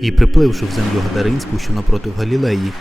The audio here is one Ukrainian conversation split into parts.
і припливши в землю Гадаринську, що напротив Галілеї.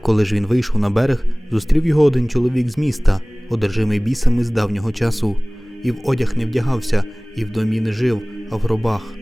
Коли ж він вийшов на берег, зустрів його один чоловік з міста, одержимий бісами з давнього часу, і в одяг не вдягався, і в домі не жив, а в гробах.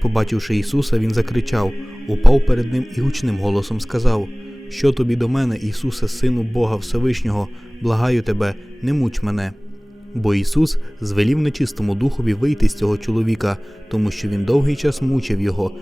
Побачивши Ісуса, він закричав, упав перед ним і гучним голосом сказав: Що тобі до мене, Ісусе, Сину Бога Всевишнього, благаю тебе, не муч мене. Бо Ісус звелів нечистому духові вийти з цього чоловіка, тому що він довгий час мучив його,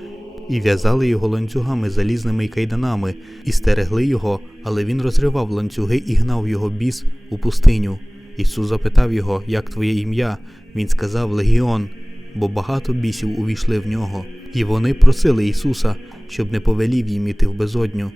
і в'язали його ланцюгами залізними й кайданами, і стерегли його, але він розривав ланцюги і гнав його біс у пустиню. Ісус запитав його, як твоє ім'я? Він сказав Легіон, бо багато бісів увійшли в нього. І вони просили Ісуса, щоб не повелів їм іти в безодню.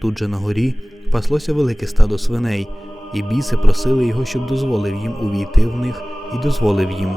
Тут же на горі паслося велике стадо свиней, і біси просили його, щоб дозволив їм увійти в них, і дозволив їм.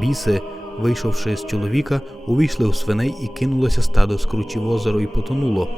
Біси, вийшовши з чоловіка, увійшли у свиней і кинулося стадо з кручі в озеро і потонуло.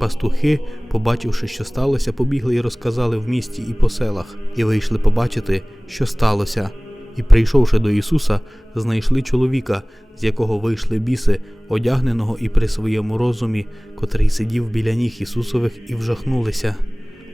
Пастухи, побачивши, що сталося, побігли і розказали в місті і по селах, і вийшли побачити, що сталося. І, прийшовши до Ісуса, знайшли чоловіка, з якого вийшли біси, одягненого і при своєму розумі, котрий сидів біля ніг Ісусових, і вжахнулися.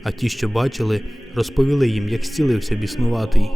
А ті, що бачили, розповіли їм, як зцілився біснуватий.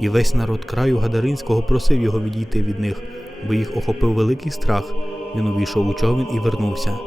І весь народ краю Гадаринського просив його відійти від них, бо їх охопив великий страх. Він увійшов у човен і вернувся.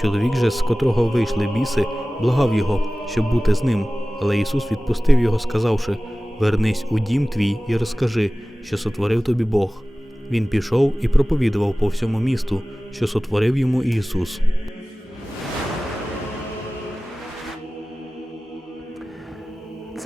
Чоловік же, з котрого вийшли біси, благав його, щоб бути з ним, але Ісус відпустив його, сказавши: Вернись у дім твій і розкажи, що сотворив тобі Бог. Він пішов і проповідував по всьому місту, що сотворив йому Ісус.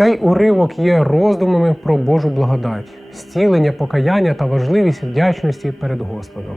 Цей уривок є роздумами про Божу благодать, зцілення, покаяння та важливість вдячності перед Господом.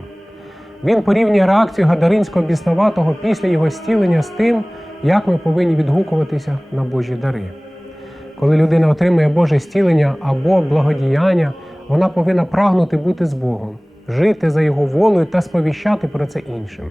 Він порівнює реакцію гадаринського біснуватого після його зцілення з тим, як ми повинні відгукуватися на Божі дари. Коли людина отримує Боже зцілення або благодіяння, вона повинна прагнути бути з Богом, жити за Його волею та сповіщати про це іншим.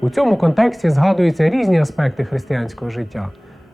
У цьому контексті згадуються різні аспекти християнського життя,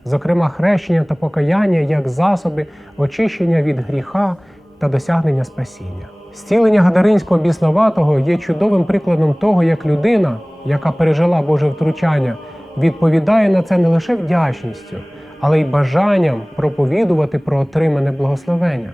зокрема хрещення та покаяння як засоби очищення від гріха та досягнення спасіння. Зцілення гадаринського біснуватого є чудовим прикладом того, як людина, яка пережила Боже втручання, відповідає на це не лише вдячністю, але й бажанням проповідувати про отримане благословення.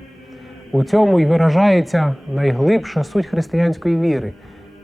У цьому й виражається найглибша суть християнської віри,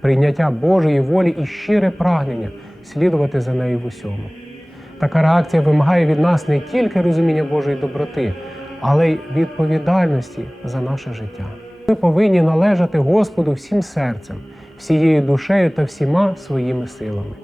прийняття Божої волі і щире прагнення слідувати за нею в усьому. Така реакція вимагає від нас не тільки розуміння Божої доброти, але й відповідальності за наше життя. Ми повинні належати Господу всім серцем, всією душею та всіма своїми силами.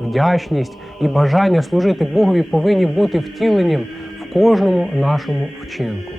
Вдячність і бажання служити Богові повинні бути втіленням в кожному нашому вчинку.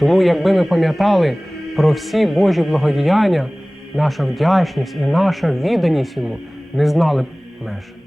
Тому, якби ми пам'ятали про всі Божі благодіяння, наша вдячність і наша відданість йому не знали б меж.